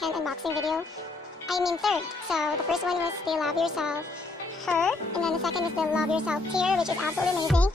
second unboxing video. I mean third. So the first one was the Love Yourself Her, and then the second is the Love Yourself Tear, which is absolutely amazing.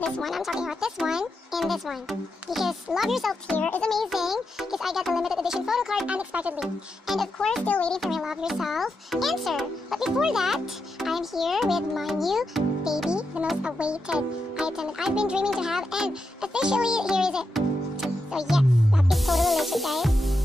This one, I'm talking about this one and this one. Because Love Yourself Tear is amazing because I got the limited edition photo card unexpectedly. And of course, still waiting for my Love Yourself answer. But before that, I'm here with my new baby, the most awaited item that I've been dreaming to have, and officially, here is it. So yes, that is totally legit, guys.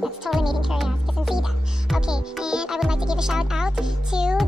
That's totally. You can see that. Okay, and I would like to give a shout out to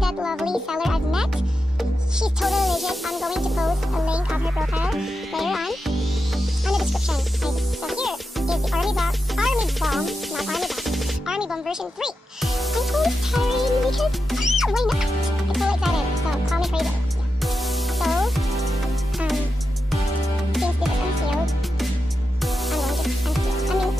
that lovely seller I've met. She's totally legit. I'm going to post a link of her profile later on in the description. So here is the Army Bomb, Army Bomb, not Army Bomb, Army Bomb version 3. I'm totally tired because why not? I'm so excited. So call me crazy.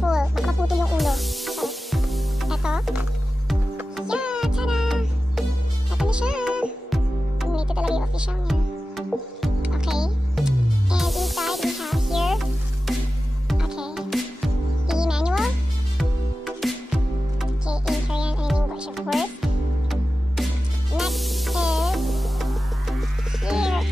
Careful. Baka maputol yung ulo. Eto. Yeah, tada! Eto na siya. Ito talaga yung official niya.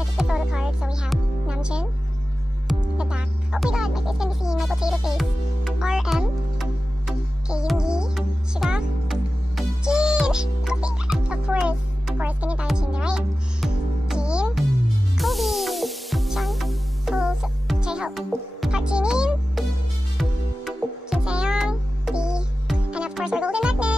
This is the photo card, so we have Namjoon, the back. Oh my god, my face can be seen, my potato face.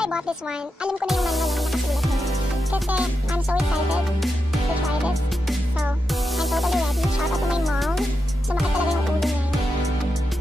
I bought this one, alam ko na yung manual na nakasulat na. Kasi I'm so excited to try this. So, I'm totally ready. Shout out to my mom. Sumakit talaga yung ulo niya.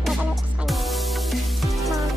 Nag-ano ko sa kanya. Mom,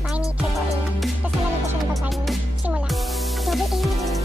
buy me triple A. Tapos nalaman ko siya ng pag-buy niya. Simula. Double A na din.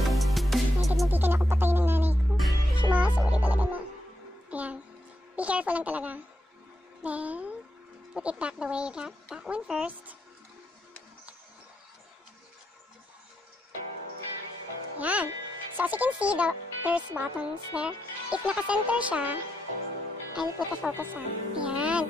My God, muntikan akong patay ng nanay ko. Ma, sorry talaga ma. Ayan. Be careful lang talaga. Then, put it back the way you got that one first. Yan. So as you can see, the, there's buttons there. If naka-center siya, I'll put the focus on. Yan.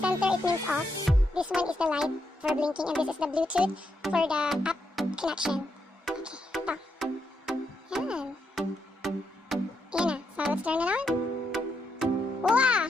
Center, it means off. This one is the light for blinking, and this is the Bluetooth for the app connection. Okay, ito. Yan. Yan na. So let's turn it on. Wow!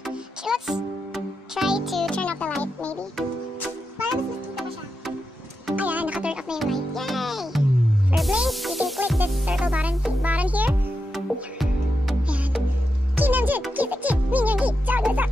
keep it, keep me and geek, so what's up?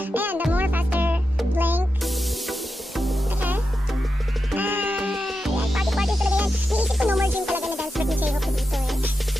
And the more faster blink. Okay. Ah, uh, yan, party party talaga yan. Niisip ko no more dream talaga na dance but you say hope dito eh.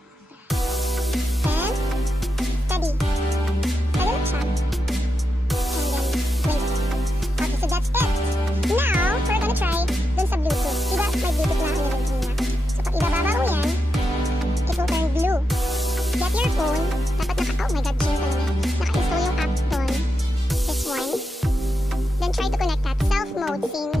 Self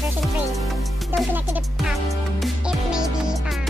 phone connected to the app, it may be uh,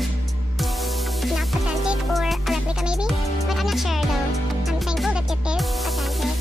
not authentic or a replica maybe. But I'm not sure though. I'm thankful that it is authentic.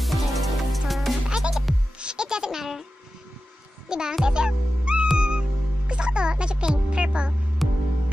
So I think it, it doesn't matter. Diba? Kasi, gusto ko to. Pink, purple.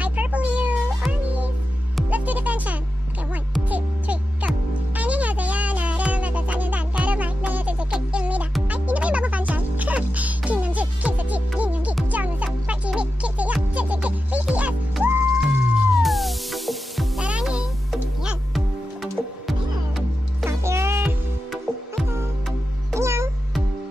I purple you, Army. Let's do defension.